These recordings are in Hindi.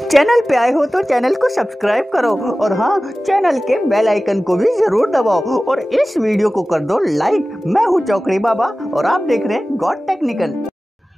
चैनल पे आए हो तो चैनल को सब्सक्राइब करो और हाँ चैनल के बेल आइकन को भी ज़रूर दबाओ और इस वीडियो को कर दो लाइक मैं हूँ चौकड़ी बाबा और आप देख रहे हैं गॉड टेक्निकल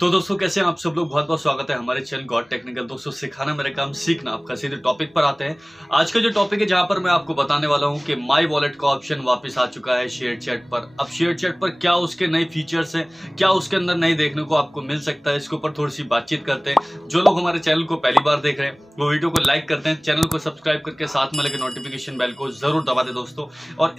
तो दोस्तों, कैसे हैं आप सब लोग? बहुत बहुत स्वागत है हमारे चैनल गॉड टेक्निकल। दोस्तों, सिखाना मेरा काम सीखना आपका। सीधे टॉपिक पर आते हैं। आज का जो टॉपिक है, जहाँ पर मैं आपको बताने वाला हूँ कि माई वॉलेट का ऑप्शन वापस आ चुका है शेयर चैट पर। अब शेयर चैट पर क्या उसके नए फीचर्स हैं, क्या उसके अंदर नए देखने को आपको मिल सकता है, इसके ऊपर थोड़ी सी बातचीत करते हैं। जो लोग हमारे चैनल को पहली बार देख रहे हैं, वो वीडियो को लाइक करते हैं, चैनल को सब्सक्राइब करके साथ में लगे नोटिफिकेशन बेल को ज़रूर दबा दे दोस्तों। और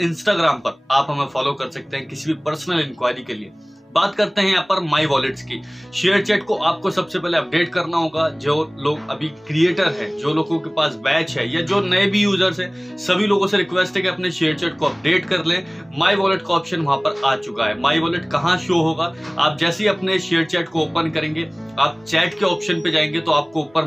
इंस्टाग्राम पर आप हमें फॉलो कर सकते हैं किसी भी पर्सनल इंक्वायरी के लिए। बात करते हैं यहाँ पर माई वॉलेट्स की। शेयर चैट को आपको सबसे पहले अपडेट करना होगा, जो लोग अभी क्रिएटर है, जो लोगों के पास बैच है, या जो नए भी यूज़र्स है, सभी लोगों से रिक्वेस्ट है कि अपने शेयर चैट को अपडेट कर लें। माई वॉलेट का ऑप्शन वहाँ पर आ चुका है। माई वॉलेट कहाँ शो होगा? आप जैसे ही अपने शेयर चैट को ओपन करेंगे, आप चैट के ऑप्शन पे जाएँगे तो आपको ऊपर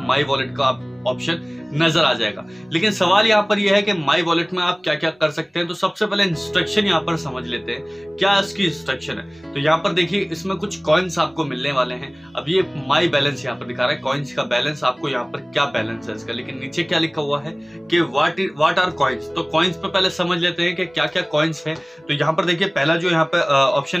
माई वॉलेट का ऑप्शन नज़र आ जाएगा। लेकिन सवाल यहाँ पर यह है कि माई वॉलेट में आप क्या क्या कर सकते हैं? तो सबसे पहले इंस्ट्रक्शन यहाँ पर समझ लेते हैं, क्या इसकी इंस्ट्रक्शन है? तो यहाँ पर देखिए, इसमें कुछ कॉइन्स आपको मिलने वाले हैं। अब ये माई बैलेंस यहाँ पर दिखा रहा है। कॉइन्स का बैलेंस आपको यहाँ पर क्या बैलेंस है इसका? लेकिन नीचे क्या लिखा हुआ है कि वाट वाट आर कॉइन्स तो कॉइन्स पे पहले समझ लेते हैं कि क्या क्या कॉइन्स है। तो यहाँ पर देखिए, पहला जो यहाँ पे ऑप्शन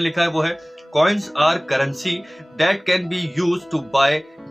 लिखा है वो है, coins are currency that can be used to buy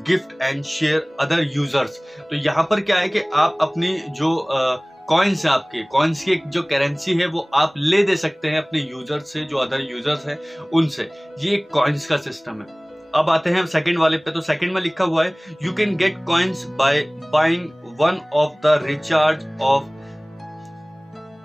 gift and share other users तो यहाँ पर क्या है कि आप अपनी जो कॉइन्स है आपके कॉइन्स की जो करेंसी है, वो आप ले दे सकते हैं अपने यूज़र्स से, जो अदर यूज़र्स हैं, उनसे। ये एक कॉइन्स का सिस्टम है। अब आते हैं सेकंड वाले पे। तो सेकंड में लिखा हुआ है you can get coins by buying one of the recharge of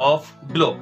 of Glo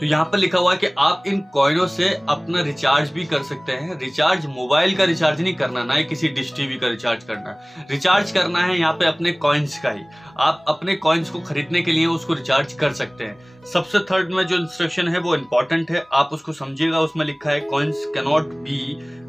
तो यहाँ पर लिखा हुआ है कि आप इन कॉइनों से अपना रिचार्ज भी कर सकते हैं। रिचार्ज मोबाइल का रिचार्ज नहीं करना, ना ही किसी डिश टीवी का रिचार्ज करना। रिचार्ज करना है यहाँ पे अपने कॉइन्स का ही। आप अपने कॉइन्स को खरीदने के लिए उसको रिचार्ज कर सकते हैं। सबसे थर्ड में जो इंस्ट्रक्शन है वो इंपॉर्टेंट है। आप उसको समझिएगा, उसमें लिखा है coins cannot be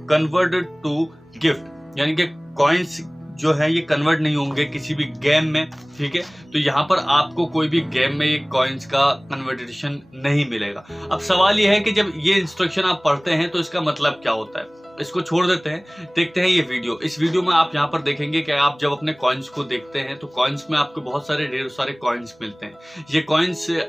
converted to gift यानी कि कॉइन्स जो है ये कन्वर्ट नहीं होंगे किसी भी गेम में, ठीक है? तो यहाँ पर आपको कोई भी गेम में ये कॉइन्स का कन्वर्टेशन नहीं मिलेगा। अब सवाल ये है कि जब ये इंस्ट्रक्शन आप पढ़ते हैं तो इसका मतलब क्या होता है? इसको छोड़ देते हैं, देखते हैं ये वीडियो इस वीडियो में आप यहाँ पर देखेंगे कि आप जब अपने कॉइन्स को देखते हैं तो कॉइन्स में आपको बहुत सारे, ढेर सारे कॉइन्स मिलते हैं। ये कॉइन्स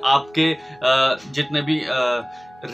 आपके जितने भी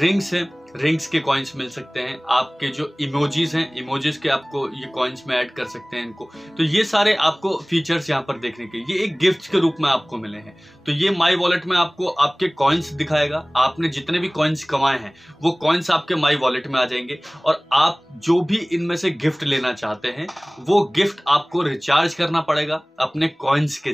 रिंग्स हैं रिंग्स के कॉइन्स मिल सकते हैं, आपके जो इमोजीज हैं इमोजीज के आपको ये कॉइन्स में ऐड कर सकते हैं इनको। तो ये सारे आपको फीचर्स यहाँ पर देखने के ये एक गिफ्ट के रूप में आपको मिले हैं। तो ये माई वॉलेट में आपको आपके कॉइन्स दिखाएगा, आपने जितने भी कॉइन्स कमाए हैं, वो कॉइन्स आपके माई वॉलेट में आ जाएँगे और आप जो भी इनमें से गिफ्ट लेना चाहते हैं, वो गिफ्ट आपको रिचार्ज करना पड़ेगा अपने कॉइन्स के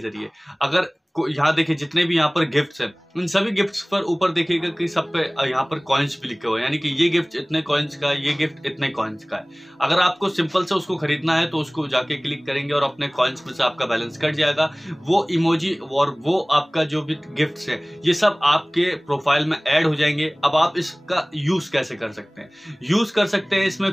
ज़रिए। अगर यहाँ देखिए, जितने भी यहाँ पर गिफ्ट्स हैं इन सभी गिफ्ट्स पर ऊपर देखिएगा कि सब पे यहाँ पर कॉइन्स भी लिखे हुए हैं। यानी कि ये गिफ्ट इतने कॉइन्स का है, ये गिफ्ट इतने कॉइन्स का है। अगर आपको सिंपल से उसको खरीदना है तो उसको जाके क्लिक करेंगे और अपने कॉइन्स में से आपका बैलेंस कट जाएगा। वो इमोजी और वो आपका जो भी गिफ्ट्स है, ये सब आपके प्रोफ़ाइल में ऐड हो जाएँगे। अब आप इसका यूज़ कैसे कर सकते हैं? यूज़ कर सकते हैं इसमें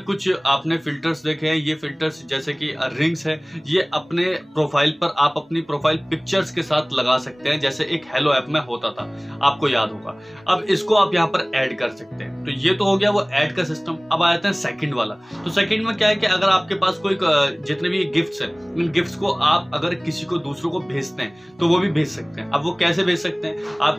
कुछ आपने फिल्टर्स देखे हैं। ये फिल्टर्स जैसे कि रिंग्स है। ये अपने प्रोफ़ाइल पर, आप अपनी प्रोफ़ाइल पिक्चर्स के साथ लगा सकते हैं। जैसे एक हेलो ऐप में होता था। आपको याद होगा। अब इसको आप यहाँ पर ऐड कर सकते हैं। तो ये तो हो गया वो ऐड का सिस्टम अब आ जाते हैं सेकंड वाला। तो सेकंड में क्या है कि अगर आपके पास कोई जितने भी गिफ्ट्स हैं इन गिफ्ट्स को आप अगर किसी को, दूसरों को भेजते हैं तो वो भी भेज सकते हैं। अब वो कैसे भेज सकते हैं? आप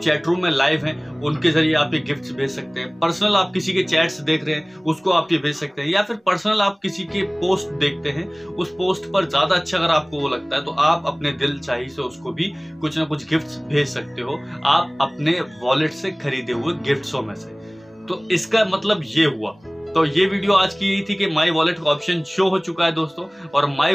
चैट रूम में लाइव हैं, उनके ज़रिए आप ये गिफ्ट भेज सकते हैं। पर्सनल आप किसी के चैट्स देख रहे हैं, उसको आप ये भेज सकते हैं। या फिर पर्सनल आप किसी के पोस्ट देखते हैं, उस पोस्ट पर ज़्यादा अच्छा अगर आपको वो लगता है तो आप अपने दिल चाहिए से उसको भी कुछ ना कुछ गिफ्ट भेज सकते हो। आप अपने वॉलेट से खरीदे हुए गिफ्ट्सों में से। तो इसका मतलब ये हुआ। तो ये वीडियो आज की यही थी कि माई वॉलेट का ऑप्शन शो हो चुका है दोस्तों, और माई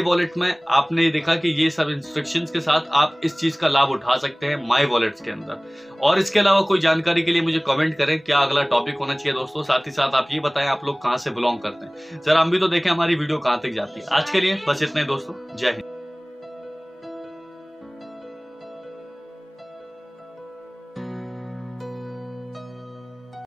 वॉलेट में आपने देखा कि ये सब इंस्ट्रक्शंस के साथ आप इस चीज़ का लाभ उठा सकते हैं माई वॉलेट्स के अंदर। और इसके अलावा कोई जानकारी के लिए मुझे कमेंट करें क्या अगला टॉपिक होना चाहिए दोस्तों, साथ ही साथ आप ये बताएँ आप लोग कहाँ से बिलोंग करते हैं। जरा हम भी तो देखें हमारी वीडियो कहाँ तक जाती है। आज के लिए बस इतने दोस्तों, जय हिंद।